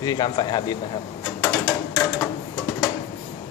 วิธีการใส่ฮาร์ดดิสนะครับ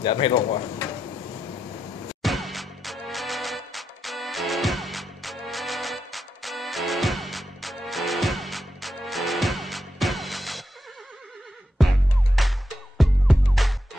ยัดไม่ลงวะ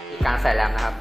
วิธีการใส่แรมนะครับ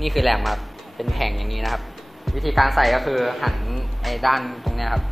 นี่คือแรมครับ เป็นแผงอย่างนี้นะครับ วิธีการใส่ก็คือหันไอ้ด้านตรงนี้ครับ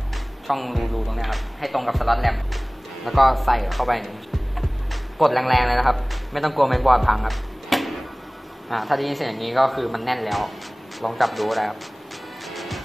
ช่องรูๆตรงนี้ครับ ให้ตรงกับสล็อตแรม แล้วก็ใส่เข้าไปอย่างนี้ กดแรงๆเลยนะครับ ไม่ต้องกลัวไม่บอร์ดพังครับอ่าถ้าได้ยินเสียงอย่างนี้ก็คือมันแน่นแล้ว ลองจับดูได้ครับ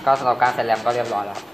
ก็สำหรับการใส่แรมก็เรียบร้อยแล้วครับ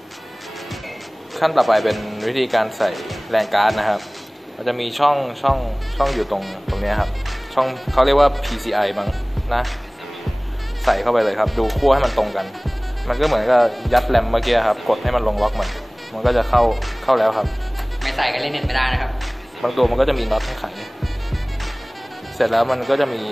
ขั้นต่อไปเป็นวิธีการใส่แรงการ์ดนะครับมันจะมีช่องช่องช่องอยู่ตรงตรงเนี้ยครับ ช่องเขาเรียกว่า PCI มั้งนะ ใส่เข้าไปเลยครับ ดูขั้วให้มันตรงกัน มันก็เหมือนกับยัดแรมเมื่อกี้ครับ กดให้มันลงล็อกมัน มันก็จะเข้าเข้าแล้วครับ ไม่ใส่ก็เล่นเน็ตไม่ได้นะครับ บางตัวมันก็จะมีน็อตให้ไข เสร็จแล้วมันก็จะมี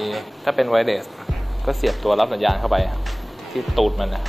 ถ้าเป็นไวเลสก็เสียบตัวรับสัญญาณเข้าไปครับที่ตูดมันนะ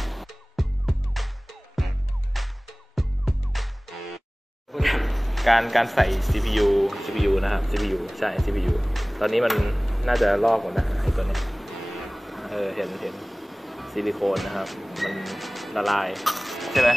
การการใส่ CPU CPU นะครับ CPU ใช่ CPU ตอนนี้มันน่าจะลอกหมดนะไอ้ตัวนี้เออเห็นเห็นซิลิโคนนะครับ มันละลาย ใช่ไหม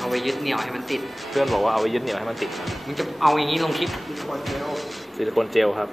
เอาไว้ยึดเหนี่ยวให้มันติด เพื่อนบอกว่าเอาไว้ยึดเหนี่ยวให้มันติดครับมึงจะเอาอย่างนี้ลงคลิปซิลิโคนเจลครับ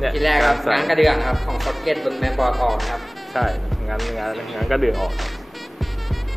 เนี่ยทีแรกครับใส่ง้างกระเดื่องครับของซ็อกเก็ตบนแมนบอร์ดออกนะครับ ใช่งั้นงั้นงั้นก็ดึงออกครับ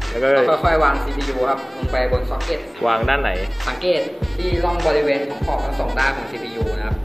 แล้วก็แล้วค่อยๆวาง CPU ครับลงไปบนซ็อกเก็ตวางด้านไหน สังเกตที่ร่องบริเวณของขอบทั้งสองด้านของ CPU นะครับ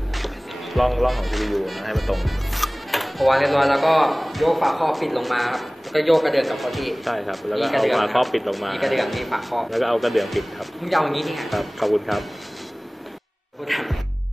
ร่องร่องของ CPU นะให้มันตรง พอวางเรียบร้อยแล้วก็โยกฝาครอบปิดลงมาครับแล้ว ก็โยกกระเดื่องกลับเข้าที่ ใช่ครับ แล้วก็นี่กระเอาเดื่องฝาครอบปิดลงมานี่กระเดื่องนี่ฝาครอบแล้วก็เอากระเดื่องปิดครับมึงจะเอาอย่างนี้นี่ไงครับขอบคุณครับ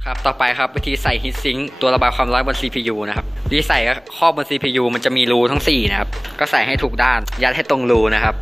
ครับ ต่อไปครับวิธีใส่ฮีทซิงค์ตัวระบายความร้อนบน CPU นะครับวิธีใส่ก็ครอบบน CPU มันจะมีรูทั้ง 4 นะครับ ก็ใส่ให้ถูกด้าน ยัดให้ตรงรูนะครับ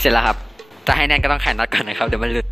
เสร็จแล้วครับ จะให้แน่นก็ต้องไขน็อตก่อนนะครับ เดี๋ยวมันหลุด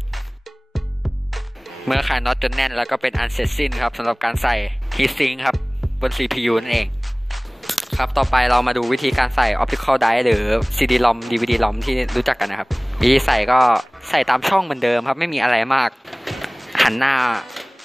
เมื่อไขน็อตจนแน่นแล้วก็เป็นอันเสร็จสิ้นครับสำหรับการใส่ฮีทซิงค์ครับบน CPU นั่นเอง ครับ ต่อไปเรามาดูวิธีการใส่ Optical Drive หรือ CD-ROM DVD-ROM ที่รู้จักกันนะครับวิธีใส่ก็ใส่ตามช่องเหมือนเดิมครับ ไม่มีอะไรมาก หันหน้า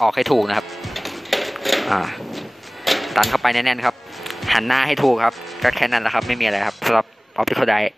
ออกให้ถูกนะครับ อ่า ดันเข้าไปแน่นๆครับ หันหน้าให้ถูกครับ ก็แค่นั้นแหละครับ ไม่มีอะไรครับสำหรับ Optical Drive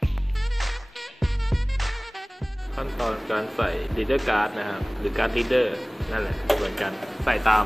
ขั้นตอนการใส่ reader card นะครับ หรือ card reader นั่นแหละเหมือนกัน ใส่ตาม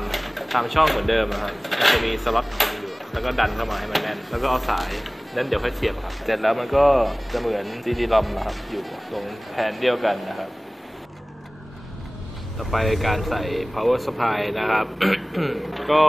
ตามช่องเหมือนเดิมนะครับมันจะมีสล็อตของมันอยู่ แล้วก็ดันเข้ามาให้มันแน่น แล้วก็เอาสายนั้นเดี๋ยวค่อยเสียบครับ เสร็จแล้วมันก็จะเหมือน CD-ROM นะครับ อยู่ตรงแผ่นเดียวกันนะครับ ต่อไปการใส่ power supply นะครับ ก็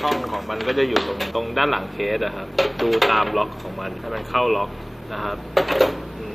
ช่องของมันก็จะอยู่ตรงตรงด้านหลังเคสนะครับ ดูตามล็อกของมันให้มันเข้าล็อกนะครับ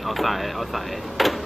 เอาสายเอาสาย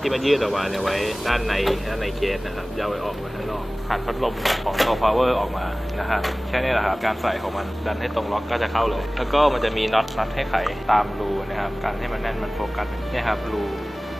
ที่มันยืดออกมาเนี่ยไว้ด้านในด้านในเคสนะครับยาเอาไว้ออกมาข้างนอกขันพัดลมของตัวเวอร์ออกมานะครับแค่นี้แหละครับการใส่ของมันดันให้ตรงล็อกก็จะเข้าเลย แล้วก็มันจะมีน็อตน็อตให้ไขตามรูนะครับการให้มันแน่นมันโฟกัสเนี่ยครับรู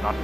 น็อต